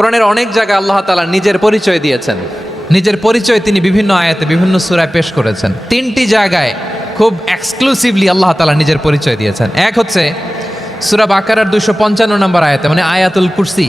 কোরআনের অনেক জায়গায় আল্লাহ তালা নিজের পরিচয় দিয়েছেন। নিজের পরিচয় তিনি বিভিন্ন আয়াতে, বিভিন্ন সুরায় পেশ করেছেন। তিনটি জায়গায় খুব এক্সক্লুসিভলি আল্লাহ তালা নিজের পরিচয় দিয়েছেন। এক হচ্ছে সুরা বাকারার দুশো পঞ্চান্ন নম্বর আয়াতে মানে আয়াতুল কুরসি।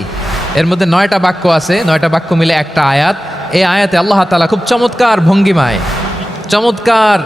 এর মধ্যে নয়টা বাক্য আছে, নয়টা বাক্য মিলে একটা আয়াত। এই আয়াতে আল্লাহ তালা খুব চমৎকার ভঙ্গিমায়, চমৎকার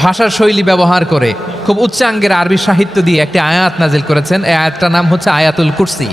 ভাষার শৈলী ব্যবহার করে খুব উচ্চাঙ্গের আরবি সাহিত্য দিয়ে একটি আয়াত নাজিল করেছেন। এই আয়াতটার নাম হচ্ছে আয়াতুল কুরসি।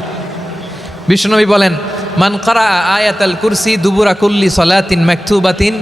বিষ্ণুনবী বলেন, মান করা আয়াতাল কুরসি দুবুরা কুল্লি সলাতিন মাকতুবাতিন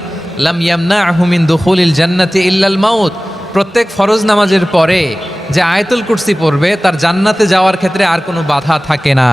লাম ইয়ামনা আহমিন দুখুলিল জান্নাতি ইল্লাল মাউত। প্রত্যেক ফরজ নামাজের পরে যে আয়াতুল কুরসি পড়বে, তার জান্নাতে যাওয়ার ক্ষেত্রে আর কোনো বাধা থাকে না।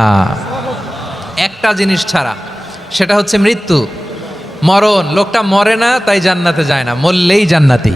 একটা জিনিস ছাড়া, সেটা হচ্ছে মৃত্যু। মরণ, লোকটা মরে না, তাই জান্নাতে যায় না, মরলেই জান্নাতি।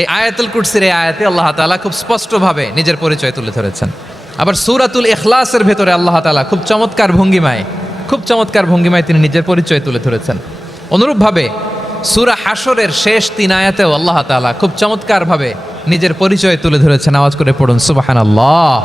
এই আয়াতুল কুরসির এই আয়াতে আল্লাহ তাআলা খুব স্পষ্টভাবে নিজের পরিচয় তুলে ধরেছেন। আবার সূরাতুল এখলাসের ভেতরে আল্লাহ তাআলা খুব চমৎকার ভঙ্গিমায়, খুব চমৎকার ভঙ্গিমায় তিনি নিজের পরিচয় তুলে ধরেছেন। অনুরূপভাবে সুরা হাসরের শেষ তিন আয়াতেও আল্লাহ তাআলা খুব চমৎকারভাবে নিজের পরিচয় তুলে ধরেছেন। আওয়াজ করে পড়ুন, সুবহানাল্লাহ।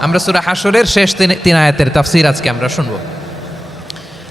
আমরা সুরা হাসরের শেষ তিন আয়াতের তাফসীর আজকে আমরা শুনব।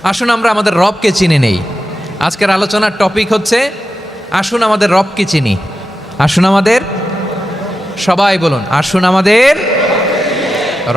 আসুন আমরা আমাদের রবকে চিনে নেই। আজকের আলোচনার টপিক হচ্ছে, আসুন আমাদের রবকে চিনি। আসুন আমাদের, সবাই বলুন, আসুন আমাদের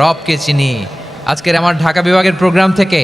রবকে চিনি। আজকের আমার ঢাকা বিভাগের প্রোগ্রাম থেকে,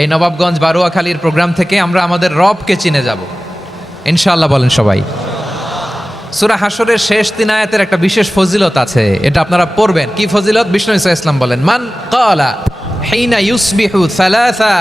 এই নবাবগঞ্জ বারুয়াখালীর প্রোগ্রাম থেকে আমরা আমাদের রবকে চিনে যাব। ইনশাল্লাহ বলেন সবাই। সুরা হাসরের শেষ তিন আয়াতের একটা বিশেষ ফজিলত আছে, এটা আপনারা পড়বেন। কি ফজিলত? বিষ্ণু ইসা ইসলাম বলেন, মান কালা হেইনা ইউসবিহু সালাসা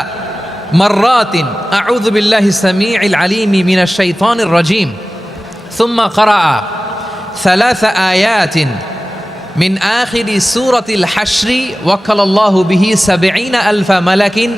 মারাতিন আউযু বিল্লাহি সামিউল আলিমি মিনাশ শাইতানির রাজিম, সুম্মা ক্বারা সালাসা আয়াতিন মিন আখিরি সুরতিল হাসরি ওয়াকালাল্লাহু বিহি সাবেইনা আলফা মালাকিন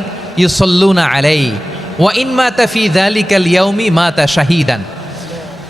ইউসল্লুনা আলাই ওয়া ইন মাতা ফি যালিকাল মাতা শাহিদান।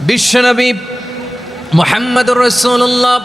বিশ্বনবী মোহাম্মদুর রসুল্লাহ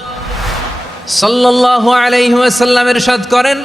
সাল্লাহ আলাইসাল্লামের সাদ করেন,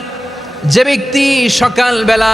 যে ব্যক্তি সকালবেলা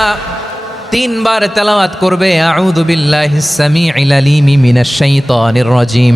তিনবার তেলাওয়াত করবে আউদুবিল্লাহ ইসলামী ইলালিমি মিনাশাইতানির রাজিম।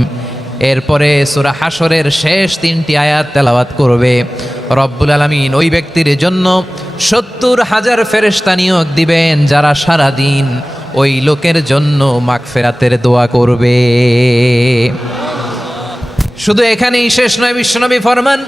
এরপরে সুরা হাসরের শেষ তিনটি আয়াত তেলাওয়াত করবে। রব্বুল আলামিন ওই ব্যক্তির জন্য সত্তর হাজার ফেরেশতা নিয়োগ দিবেন যারা সারা দিন ওই লোকের জন্য মাগফেরাতের দোয়া করবে। শুধু এখানেই শেষ নয়, বিশ্বনবী ফরমান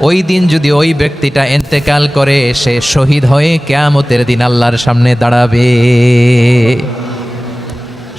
ওই দিন যদি ওই ব্যক্তিটা ইন্তেকাল করে, সে শহীদ হয়ে কিয়ামতের দিন আল্লাহর সামনে দাঁড়াবে।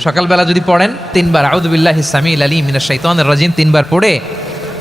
সকালবেলা যদি পড়েন, তিনবার আউযুবিল্লাহি সামিল আলী মিনাশ শাইতানির রাজিম, তিনবার পড়ে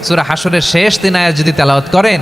সুরা হাসরের শেষ তিন আয়াত যদি তেলাওয়াত করেন,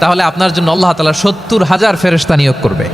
তাহলে আপনার জন্য আল্লাহ তাআলা সত্তর হাজার ফেরেশতা নিয়োগ করবে।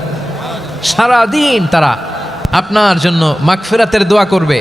সারাদিন তারা আপনার জন্য মাগফিরাতের দোয়া করবে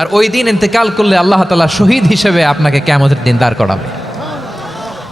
আর ওই দিন ইন্তেকাল করলে আল্লাহ তালা শহীদ হিসেবে আপনাকে কেমতের দিন দাঁড় করাবে।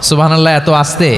সুবাহ এত আসতে।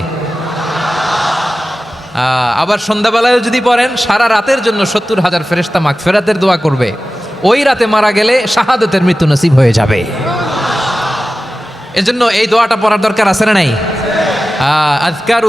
আবার সন্ধ্যাবেলায় যদি পড়েন, সারা রাতের জন্য সত্তর হাজার ফেরেস্তা মাগফেরাতের দোয়া করবে। ওই রাতে মারা গেলে শাহাদতের মৃত্যু নসিব হয়ে যাবে। এজন্য এই দোয়াটা পড়ার দরকার আছে না নাই? আজকার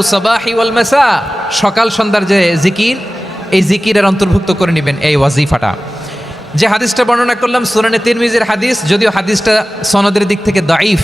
মেসা, সকাল সন্ধ্যার যে জিকির, এই জিকিরের অন্তর্ভুক্ত করে নেবেন এই ওয়াজিফাটা। যে হাদিসটা বর্ণনা করলাম, সুরানে তিরমিজের হাদিস, যদিও হাদিসটা সনদের দিক থেকে দাইফ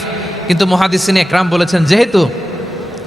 কিন্তু মহাদিসিন একরাম বলেছেন, যেহেতু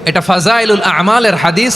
এটা ফাজাইলুল আমালের হাদিস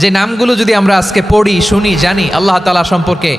যে নামগুলো যদি আমরা আজকে পড়ি, শুনি, জানি, আল্লাহ তালা সম্পর্কে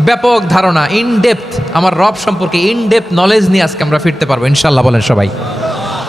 ব্যাপক ধারণা ইন ডেপথ আমার রব সম্পর্কে ইন ডেপথ নলেজ নিয়ে আজকে আমরা ফিরতে পারব ইনশাল্লাহ বলেন সবাই।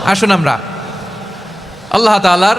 আসুন আমরা, আল্লাহ তালার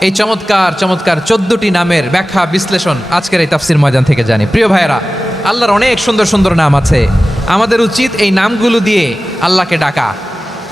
এই চমৎকার চমৎকার চোদ্দটি নামের ব্যাখ্যা, বিশ্লেষণ আজকের এই তাফসির ময়দান থেকে জানি। প্রিয় ভাইয়েরা, আল্লাহর অনেক সুন্দর সুন্দর নাম আছে। আমাদের উচিত এই নামগুলো দিয়ে আল্লাহকে ডাকা।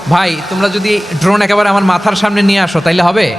ভাই, তোমরা যদি ড্রোন একেবারে আমার মাথার সামনে নিয়ে আসো, তাইলে হবে?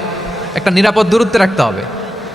একটা নিরাপদ দূরত্বে রাখতে হবে।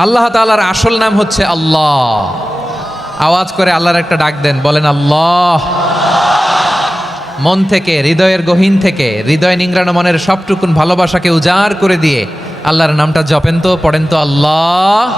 আল্লাহ তাআলার আসল নাম হচ্ছে আল্লাহ। আওয়াজ করে আল্লাহর একটা ডাক দেন, বলেন আল্লাহ। মন থেকে, হৃদয়ের গহীন থেকে, হৃদয় নিংড়ানো মনের সবটুকুন ভালোবাসাকে উজাড় করে দিয়ে আল্লাহর নামটা জপেন তো, পড়েন তো, আল্লাহ।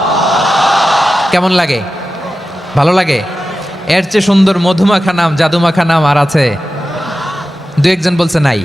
কেমন লাগে? ভালো লাগে? এর চেয়ে সুন্দর মধুমাখা নাম, জাদুমাখা নাম আর আছে? দু একজন বলছে নাই।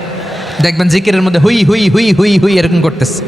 দেখবেন জিকিরের মধ্যে হুই হুই হুই হুই হুই এরকম করতেছে।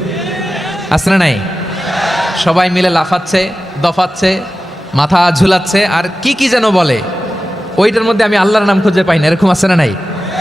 আছে না নাই? সবাই মিলে লাফাচ্ছে, দফাচ্ছে, মাথা ঝুলাচ্ছে, আর কি কি যেন বলে, ওইটার মধ্যে আমি আল্লাহর নাম খুঁজে পাই না, এরকম আছে না নাই?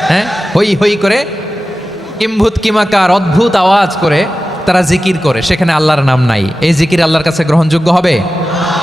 হ্যাঁ? হই হই করে কিম্ভূত কিমাকার, অদ্ভুত আওয়াজ করে তারা জিকির করে, সেখানে আল্লাহর নাম নাই। এই জিকির আল্লাহর কাছে গ্রহণযোগ্য হবে?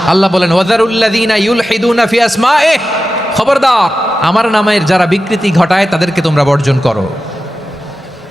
আল্লাহ বলেন ফি আসমায়ে খবরদার, আমার নামের যারা বিকৃতি ঘটায় তাদেরকে তোমরা বর্জন করো।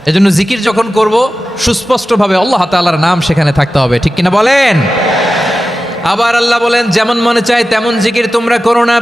এজন্য জিকির যখন করব সুস্পষ্টভাবে আল্লাহ তাআলার নাম সেখানে থাকতে হবে ঠিক কিনা বলেন আবার আল্লাহ বলেন যেমন মনে চায় তেমন জিকির তোমরা করো না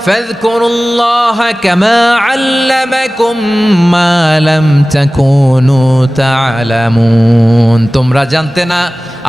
فاذكروا الله كما علمكم ما لم تكونوا تعلمون তোমরা জানতে না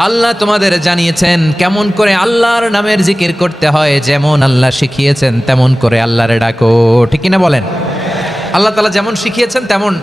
আল্লাহ তোমাদের জানিয়েছেন কেমন করে আল্লাহর নামের জিকির করতে হয় যেমন আল্লাহ শিখিয়েছেন তেমন করে আল্লাহরে ডাকো ঠিক কিনা বলেন আল্লাহ তাআলা যেমন শিখিয়েছেন তেমন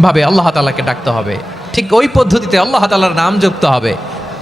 ভাবে আল্লাহ তাআলাকে ডাকতে হবে ঠিক ওই পদ্ধতিতে আল্লাহ তাআলার নাম যুক্ত হবে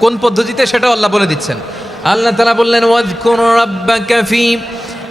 কোন পদ্ধতিতে সেটাও আল্লাহ বলে দিচ্ছেন আল্লাহ তাআলা বললেন ওয়াজকুর রাব্বাকা ফি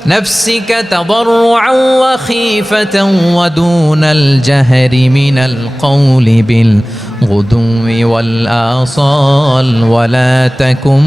نفسك تضرعا وخيفة ودون الجهر من القول بالغدو والآصال ولا تكن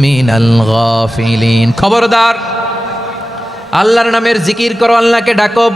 من الغافلين খবরদার আল্লাহর নামের জিকির করো আল্লাহকে ডাকো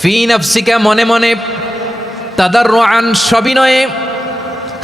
ফি নফসিকা মনে মনে তাদার রোয়ান সবিনয়ে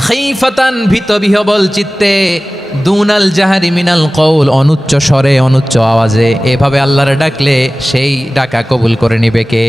খৈফাতান ভীত বিহবল চিত্তে দুনাল জাহারি মিনাল কৌল অনুচ্চ স্বরে, অনুচ্চ আওয়াজে। এভাবে আল্লাহর ডাকলে সেই ডাকা কবুল করে নিবে কে?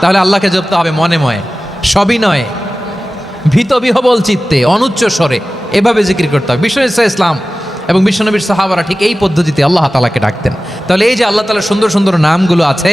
তাহলে আল্লাহকে জপতে হবে মনে ময়ে সবিনয়ে ভীত বিহবল চিত্তে, অনুচ্চ স্বরে। এভাবে জিকির করতে হবে। বিশ্ব ইসা ইসলাম এবং বিশ্বনবীর সাহাবারা ঠিক এই পদ্ধতিতে আল্লাহ তালাকে ডাকতেন। তাহলে এই যে আল্লাহ তালার সুন্দর সুন্দর নামগুলো আছে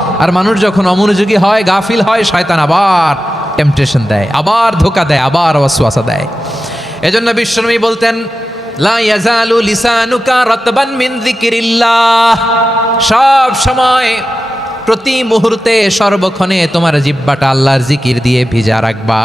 আর মানুষ যখন অমনোযোগী হয়, গাফিল হয়, শয়তান আবার টেম্পটেশন দেয়, আবার ধোকা দেয়, আবার ওয়াসওয়াসা দেয়। এজন্য বিশ্বনবী বলতেন সব সময় প্রতি মুহূর্তে সর্বক্ষণে তোমার জিব্বাটা আল্লাহর জিকির দিয়ে ভিজা রাখবা।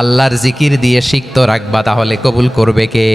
আল্লাহর জিকির দিয়ে সিক্ত রাখবা, তাহলে কবুল করবে কে?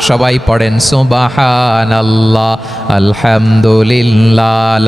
সবাই পড়েন সুবাহান আল্লাহ আলহামদুলিল্লাহ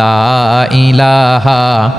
ইলাহা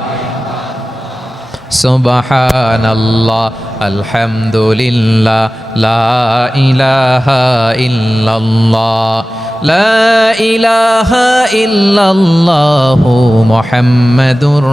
সুবাহান আল্লাহ আলহামদুলিল্লাহ, লা ইলাহা ইল্লাল্লাহ, লা ইলাহা ইল্লাল্লাহু, মুহাম্মাদুর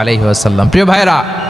আলাইহি প্রিয় ভাইরা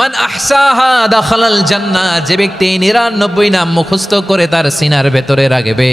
মান আহসাহা দাখালাল জান্না যে ব্যক্তি নিরানব্বই নাম মুখস্থ করে তার সিনার ভেতরে রাখবে,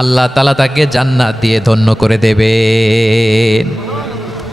আল্লাহ তালা তাকে জান্নাত দিয়ে ধন্য করে দেবে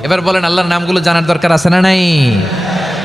এবার বলেন, আল্লাহর নামগুলো জানার দরকার আছে না নাই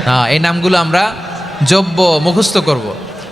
না, এই নামগুলো আমরা যোগ্য মুখস্থ করব।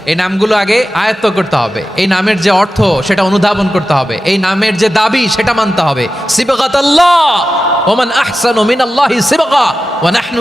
এই নামগুলো আগে আয়ত্ত করতে হবে। এই নামের যে অর্থ, সেটা অনুধাবন করতে হবে। এই নামের যে দাবি, সেটা মানতে হবে। ওমান আহসানু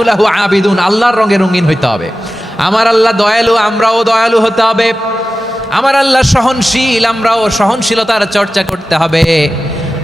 লাহু আবিদুন। আল্লাহর রঙে রঙিন হইতে হবে। আমার আল্লাহ দয়ালু, আমরাও দয়ালু হতে হবে। আমার আল্লাহ সহনশীল, আমরাও সহনশীলতার চর্চা করতে হবে।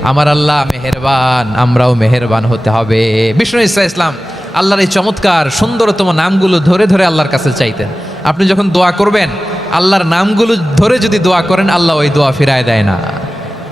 আমার আল্লাহ মেহেরবান, আমরাও মেহেরবান হতে হবে। বিষ্ণু ইসা ইসলাম, আল্লাহর এই চমৎকার, সুন্দরতম নামগুলো ধরে ধরে আল্লাহর কাছে চাইতেন। আপনি যখন দোয়া করবেন, আল্লাহর নামগুলো ধরে যদি দোয়া করেন, আল্লাহ ওই দোয়া ফিরায় দেয় না।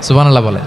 সুবান আল্লাহ বলেন।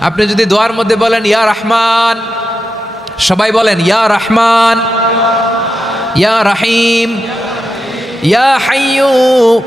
আপনি যদি দোয়ার মধ্যে বলেন, ইয়া রহমান, সবাই বলেন, ইয়া রহমান, ইয়া রাহিম, ইয়া হাইয়ু,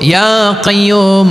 ইয়া কাইয়ুম,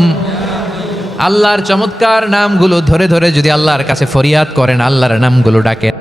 আল্লাহর চমৎকার নামগুলো ধরে ধরে যদি আল্লাহর কাছে ফরিয়াদ করেন, আল্লাহর নামগুলো ডাকেন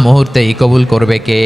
মুহূর্তেই কবুল করবে কে?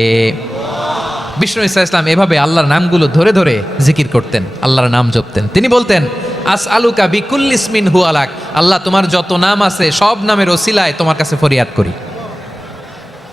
বিষ্ণু ইসা ইসলাম এভাবে আল্লাহর নামগুলো ধরে ধরে জিকির করতেন, আল্লাহর নাম জপতেন। তিনি বলতেন আস আলুকা বিকুল ইসমিন হু আলাক আল্লাহ তোমার যত নাম আছে সব নামের ওসিলায় তোমার কাছে ফরিয়াদ করি।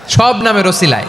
সব নামের ওসিলায়।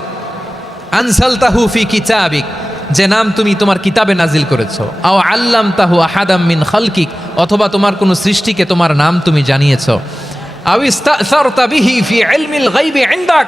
আনসাল তাহু ফি কিতাবিক। যে নাম তুমি তোমার কিতাবে নাজিল করেছ। আও আল্লাম তাহু আহাদাম মিন খালকিক। অথবা তোমার কোনো সৃষ্টিকে তোমার নাম তুমি জানিয়েছো। আও ইস্তাসারতা বিহি ফি ইলমিল গায়বি ইনদাক।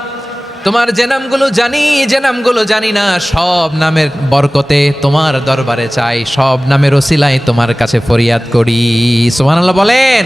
তোমার যে নামগুলো জানি, যে নামগুলো জানি না, সব নামের বরকতে তোমার দরবারে চাই, সব নামের ওসিলাই তোমার কাছে ফরিয়াদ করি। সোমান আল্লাহ বলেন।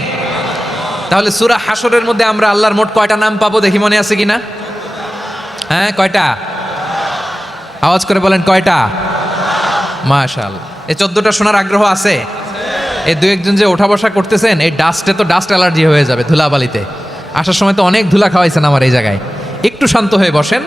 তাহলে সুরা হাসরের মধ্যে আমরা আল্লাহর মোট কয়টা নাম পাবো দেখি মনে আছে কিনা? হ্যাঁ কয়টা? আওয়াজ করে বলেন, কয়টা? মাশাল এই চোদ্দটা শোনার আগ্রহ আছে? এই দু একজন যে ওঠা বসা করতেছেন, এই ডাস্টে তো ডাস্ট অ্যালার্জি হয়ে যাবে ধুলাবালিতে। আসার সময় তো অনেক ধুলা খাওয়াইছেন আমার এই জায়গায়। একটু শান্ত হয়ে বসেন।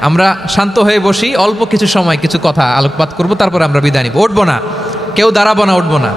আমরা শান্ত হয়ে বসি, অল্প কিছু সময়, কিছু কথা আলোকপাত করব, তারপরে আমরা বিদায় নিব। উঠবো না। কেউ দাঁড়াবো না, উঠবো না।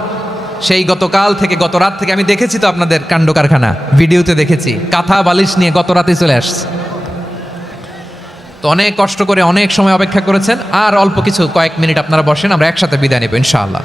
সেই গতকাল থেকে, গত রাত থেকে, আমি দেখেছি তো আপনাদের কাণ্ড কারখানা, ভিডিওতে দেখেছি। কাঁথা, বালিশ নিয়ে গত রাতে চলে আসছে। তো অনেক কষ্ট করে অনেক সময় অপেক্ষা করেছেন, আর অল্প কিছু কয়েক মিনিট আপনারা বসেন, আমরা একসাথে বিদায় নেব, ইনশাআল্লাহ।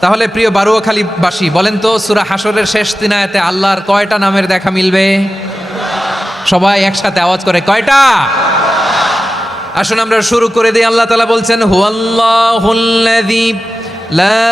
তাহলে প্রিয় বারুয়াখালীবাসী, বলেন তো, সুরা হাসরের শেষ দিনায়তে আল্লাহর কয়টা নামের দেখা মিলবে? সবাই একসাথে আওয়াজ করে, কয়টা? আসুন আমরা শুরু করে দিই, আল্লাহ তালা বলছেন লা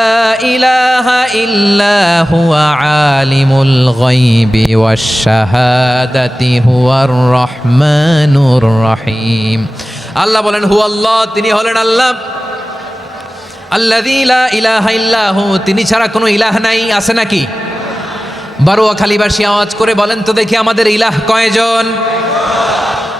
ইলাহা ইল্লা হুয়া আলিমুল রহিম। আল্লাহ বলেন, হুয়াল্লাহ, তিনি হলেন আল্লাহ। আল্লাযী লা ইলাহা তিনি ছাড়া কোনো ইলাহ নাই, আছে নাকি? বারোয়া খালিবাসী আওয়াজ করে বলেন তো দেখি আমাদের ইলাহ কয়জন?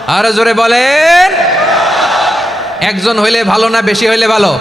আরও জোরে বলেন। একজন হইলে ভালো না বেশি হইলে ভালো?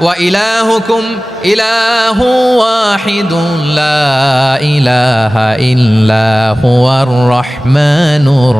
ওয়া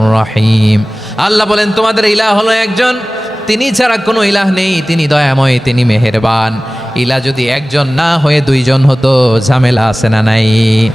রহিম। আল্লাহ বলেন, তোমাদের ইলাহ হলো একজন, তিনি ছাড়া কোনো ইলাহ নেই, তিনি দয়াময়, তিনি মেহেরবান। ইলা যদি একজন না হয়ে দুইজন হতো, ঝামেলা আছে না নাই।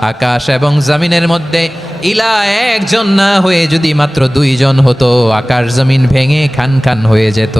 আকাশ এবং জমিনের মধ্যে ইলা একজন না হয়ে যদি মাত্র দুইজন হতো, আকাশ জমিন ভেঙে খান খান হয়ে যেত।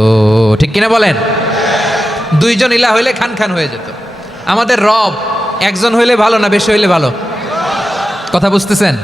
ঠিক কিনা বলেন? দুইজন ইলা হইলে খান খান হয়ে যেত। আমাদের রব একজন হইলে ভালো না বেশি হইলে ভালো? কথা বুঝতেছেন?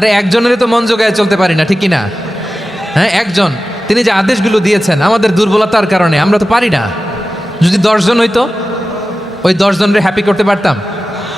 আরে একজনেরই তো মন জোগায় চলতে পারি না, ঠিক কি না? হ্যাঁ একজন। তিনি যে আদেশগুলো দিয়েছেন, আমাদের দুর্বলতার কারণে, আমরা তো পারি না। যদি দশজন হইতো, ওই দশজনের হ্যাপি করতে পারতাম।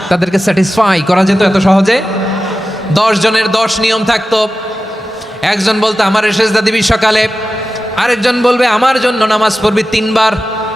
তাদেরকে স্যাটিসফাই করা যেত এত সহজে। জনের দশ নিয়ম থাকতো। একজন বলতো, আমার সেজদা দিবি সকালে। আরেকজন বলবে, আমার জন্য নামাজ পড়বি তিনবার।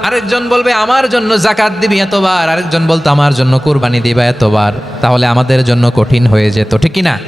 আরেকজন বলবে, আমার জন্য জাকাত দিবি এতবার। আরেকজন বলতো, আমার জন্য কোরবানি দিবা এতবার। তাহলে আমাদের জন্য কঠিন হয়ে যেত, ঠিক কি না?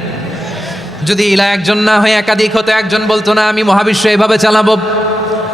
যদি ইলা একজন না হয়ে, একাধিক হতো একজন বলতো, না, আমি মহাবিশ্ব এভাবে চালাবো।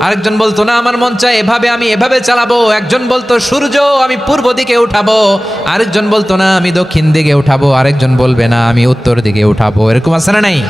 আরেকজন বলতো, না, আমার মন চায় এভাবে আমি এভাবে চালাবো। একজন বলতো, সূর্য, আমি পূর্ব দিকে উঠাবো। আরেকজন বলতো, না, আমি দক্ষিণ দিকে উঠাবো। আরেকজন বলবে, না, আমি উত্তর দিকে উঠাবো। এরকম আছে না নাই?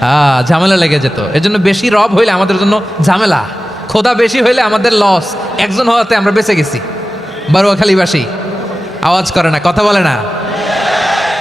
হ্যাঁ ঝামেলা লেগে যেত। এজন্য বেশি রব হইলে আমাদের জন্য ঝামেলা। খোদা বেশি হইলে আমাদের লস একজন হওয়াতে আমরা বেঁচে গেছি। বারুয়াখালীবাসী, আওয়াজ করে না, কথা বলে না।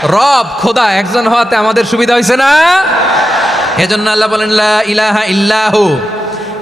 রব, খোদা, একজন হওয়াতে আমাদের সুবিধা হয়েছে না? এজন্য আল্লাহ বলেন ইলাহা ইল্লাহু।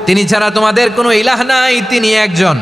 তিনি ছাড়া তোমাদের কোনো ইলাহ নাই, তিনি একজন।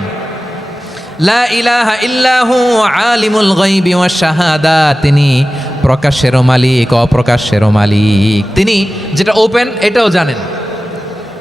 লা ইলাহা ইল্লাহু আলিমুল গায়বি ওয়াশ শাহাদা। তিনি প্রকাশেরও মালিক, অপ্রকাশেরও মালিক। তিনি যেটা ওপেন এটাও জানেন।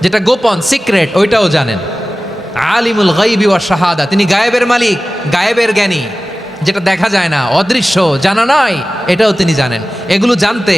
যেটা গোপন সিক্রেট ওইটাও জানেন। আলিমুল গাইবি ওয়া শাহাদা। তিনি গায়েবের মালিক, গায়েবের জ্ঞানী। যেটা দেখা যায় না, অদৃশ্য, জানা নাই, এটাও তিনি জানেন। এগুলো জানতে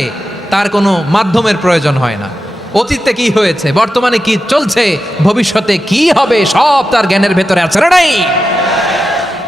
তার কোনো মাধ্যমের প্রয়োজন হয় না। অতীতে কি হয়েছে, বর্তমানে কি চলছে, ভবিষ্যতে কি হবে, সব তার জ্ঞানের ভেতরে আছে না নাই।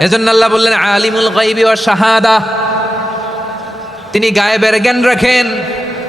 এজন্য আল্লাহ বললেন, আলিমুল গাইবি ওয়া শাহাদা। তিনি গায়েবের জ্ঞান রাখেন,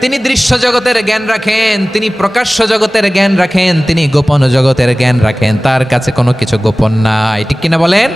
তিনি দৃশ্য জগতের জ্ঞান রাখেন, তিনি প্রকাশ্য জগতের জ্ঞান রাখেন, তিনি গোপন জগতের জ্ঞান রাখেন। তার কাছে কোনো কিছু গোপন নাই। ঠিক কিনা বলেন?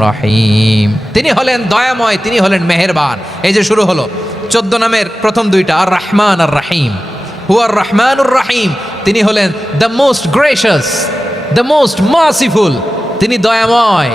রহিম। তিনি হলেন দয়াময়, তিনি হলেন মেহেরবান। এই যে শুরু হলো, চোদ্দ নামের প্রথম দুইটা, আর রহমান আর রাহিম। হুয়ার রহমানুর রাহিম, তিনি হলেন the most gracious the most merciful তিনি দয়াময়,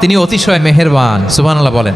তিনি অতিশয় মেহেরবান, সুবহানাল্লাহ বলেন।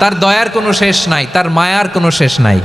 তার দয়ার কোনো শেষ নাই, তার মায়ার কোনো শেষ নাই।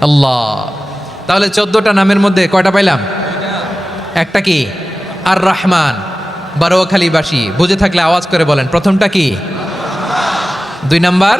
আল্লাহ। তাহলে চোদ্দটা নামের মধ্যে কয়টা পাইলাম? একটা কি? আর রহমান। বারোয়াখালীবাসী, বুঝে থাকলে আওয়াজ করে বলেন, প্রথমটা কি? দুই নাম্বার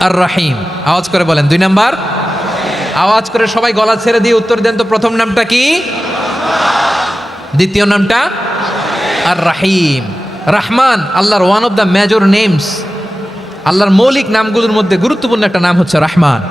আর রাহিম আওয়াজ করে বলেন, দুই নাম্বার। আওয়াজ করে সবাই গলা ছেড়ে দিয়ে উত্তর দেন তো, প্রথম নামটা কি? দ্বিতীয় নামটা? আর রাহিম রাহমান, আল্লাহর one of the major names আল্লাহর মৌলিক নামগুলোর মধ্যে গুরুত্বপূর্ণ একটা নাম হচ্ছে রাহমান।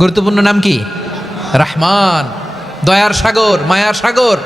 গুরুত্বপূর্ণ নাম কি? রাহমান। দয়ার সাগর, মায়ার সাগর।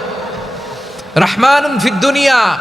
রহমান ফিল দুনিয়া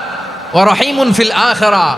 ও রহিমুন ফিল আখরা।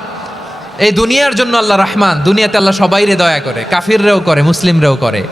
এই দুনিয়ার জন্য আল্লাহ রহমান, দুনিয়াতে আল্লাহ সবাইরে দয়া করে, কাফিররেও করে, মুসলিমরেও করে।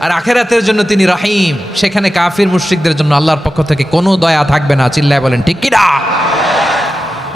আর আখেরাতের জন্য তিনি রহিম, সেখানে কাফির মুশ্রিকদের জন্য আল্লাহর পক্ষ থেকে কোনো দয়া থাকবে না, চিল্লায় বলেন, ঠিক কিনা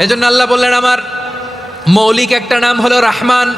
জন্য আল্লাহ বললেন, আমার মৌলিক একটা নাম হলো রহমান।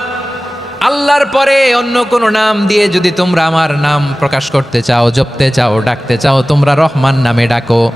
আল্লাহর পরে অন্য কোনো নাম দিয়ে যদি তোমরা আমার নাম প্রকাশ করতে চাও, জপতে চাও, ডাকতে চাও, তোমরা রহমান নামে ডাকো।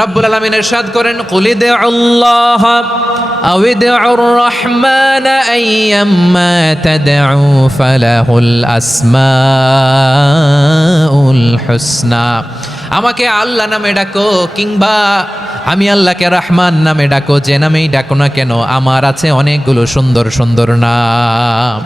রব্বুল আলামিন ইরশাদ করেন কুলিদ আল্লাহ আও ইদউর রহমান আইয়াম্মা তাদউ ফালাহুল আসমাউল হুসনা। আমাকে আল্লাহ নামে ডাকো কিংবা আমি আল্লাহকে রহমান নামে ডাকো, যে নামেই ডাকো না কেন, আমার আছে অনেকগুলো সুন্দর সুন্দর নাম।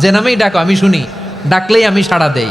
যে নামেই ডাকো, আমি শুনি, ডাকলেই আমি সাড়া দেই।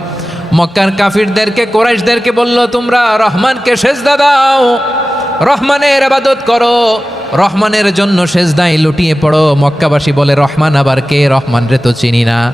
মক্কার কাফিরদেরকে, কোরাইশদেরকে বলল, তোমরা রহমানকে সেজদা দাও। রহমানের আবাদত করো। রহমানের জন্য সেজদায় লুটিয়ে পড়ো। মক্কাবাসী বলে, রহমান আবার কে? রহমান রে তো চিনি না।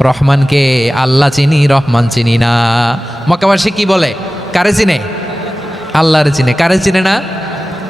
রহমানকে আল্লাহ চিনি, রহমান চিনি না। মক্কাবাসী কি বলে? কারে চিনে? আল্লাহরে চিনে। কারে চিনে না?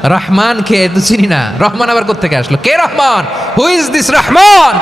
রহমান কে তো চিনি না। রহমান আবার কোথেকে আসলো? কে Rahman? Who is this Rahman?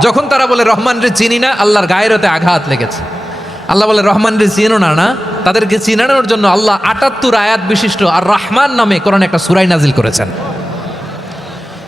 যখন তারা বলে রহমান রে চিনি না, আল্লাহর গায়ের হতে আঘাত লেগেছে। আল্লাহ বলে রহমান রে চিনো না না? তাদেরকে চিনানোর জন্য আল্লাহ আটাত্তর আয়াত বিশিষ্ট আর রহমান নামে কোরআন একটা সুরাই নাজিল করেছেন।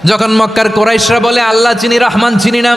যখন মক্কার কোরাইশরা বলে, আল্লাহ চিনি, রহমান চিনি না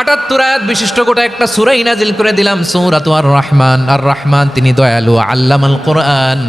আটাত্তর আয়াত বিশিষ্ট গোটা একটা সুরাই নাজিল করে দিলাম, সৌরাত আর রহমান আর রহমান তিনি দয়ালু আল্লাম আল কোরআন।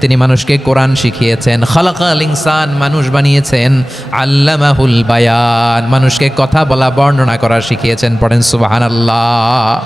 তিনি মানুষকে কোরআন শিখিয়েছেন, খালাকাল ইনসান মানুষ বানিয়েছেন, আল্লামাহুল বায়ান। মানুষকে কথা বলা, বর্ণনা করা শিখিয়েছেন, পড়েন সুবাহান আল্লাহ